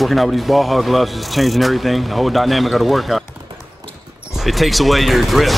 Working out with these ball hog gloves is changing everything, the whole dynamic of the workout. It takes away your grip.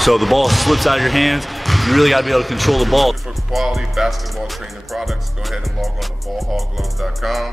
So the ball slips out of your hands. You really got to be able to control the ball. For quality basketball training products, go ahead and log on to ballhoggloves.com.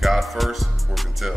God first, work until.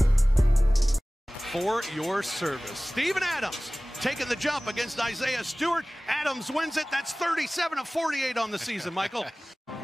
For your service. Steven Adams taking the jump against Isaiah Stewart. Adams wins it. That's 37 of 48 on the season, Michael.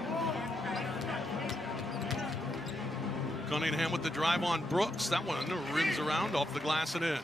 Cunningham with the drive on Brooks. That one rims around off the glass and in.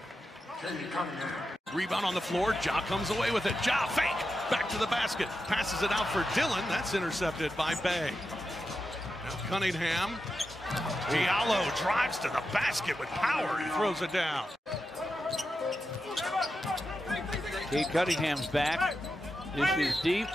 Rebound on the floor. Ja comes away with it. Ja fake. Back to the basket. Passes it out for Dillon. That's intercepted by Bey. Now Cunningham. Diallo drives to the basket with power and throws it down. Cade Cunningham's back. This is deep.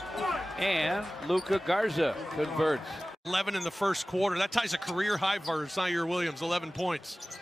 And Luka Garza converts. 11 in the first quarter. That ties a career high for Ziaire Williams, 11 points.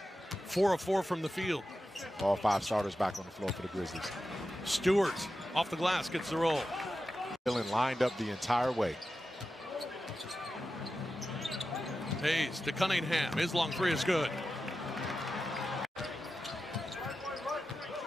4 of 4 from the field. All five starters back on the floor for the Grizzlies. Stewart off the glass gets the roll. Dillon lined up the entire way. Hayes to Cunningham. His long three is good.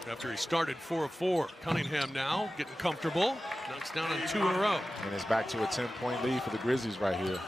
After he started 4 of 4, Cunningham now getting comfortable. Knocks down on two in a row. And it's back to a 10 point lead for the Grizzlies right here.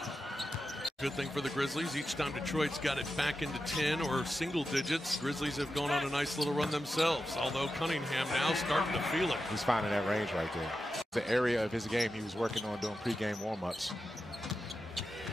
Good thing for the Grizzlies. Each time Detroit's got it back into 10 or single digits, Grizzlies have gone on a nice little run themselves. Although Cunningham now starting to feel it. He's finding that range right there. The area of his game he was working on doing pregame warm-ups.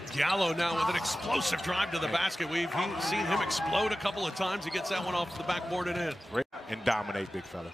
Diallo now with an explosive drive to the basket. We've seen him explode a couple of times. He gets that one off the backboard and in. And dominate, big fella.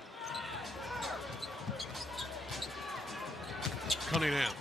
Cunningham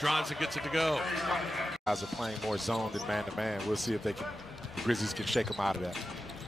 drives and gets it to go. Guys are playing more zone than man-to-man. -man. We'll see if they can, the Grizzlies can shake them out of that.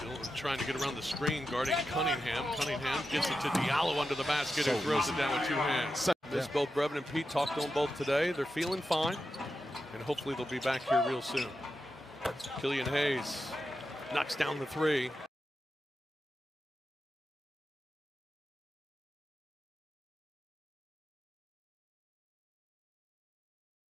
Dillon trying to get around the screen, guarding Cunningham. Cunningham gets it to Diallo under the basket so and throws easy. it down with two hands. So, this yeah. both Brevin and Pete talked to them both today. They're feeling fine, and hopefully they'll be back here real soon. Killian Hayes knocks down the three.